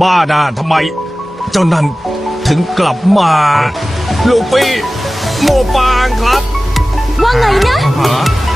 บ้านาทำไม เจ้านั่นถึงกลับมา ลูปี้โมปางครับว่าไงนะหา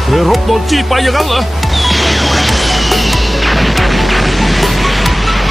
เรือรบโดนจี้ไปอย่างนั้นเหรอ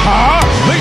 หาเฮ้ย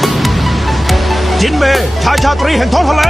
จินเมย์ชายชาตรีแห่งท้องทะเล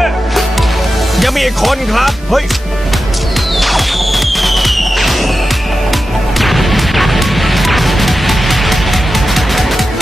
ยังมีอีกคนครับ เฮ้ย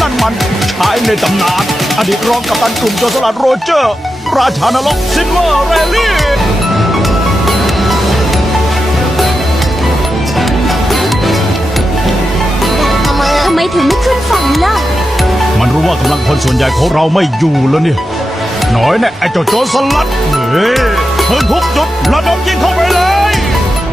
นั่นมันชายในตำนาน อดีตรองกัปตันกลุ่มโจรสลัดโรเจอร์ ราชานรกซินเวอร์เรลลี่ทำไมอะทำไมถึงไม่ขึ้นฝั่งล่ะ มันรู้ว่ากำลังพลส่วนใหญ่ของเราไม่อยู่แล้วเนี่ยหน่อยเนี่ยไอ้เจ้าโจรสลัดเฮ้ยเพิ่งทุกจุดระดมยิง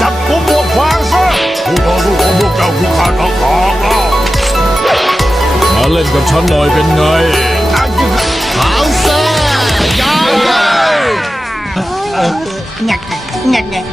จับกุมหมวกฟางซะผู้ต่อสู้ของพวกเจ้าคือขาดอาคาแล้วมาเล่นกับฉันหน่อยเป็นไงเอาเซอร์ยาวเลยหงักหงักหงัก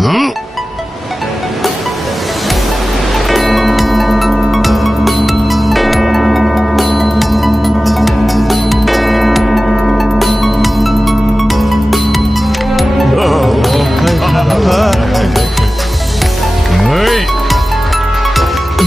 เ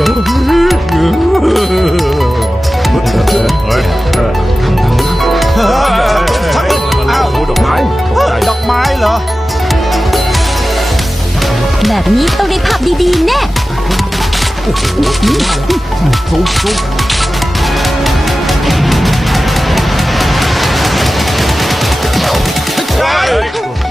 ยวเฮ้ยอ้าวดอกไม้ดอกไม้เหรอ แบบนี้ต้องได้ภาพดีๆแน่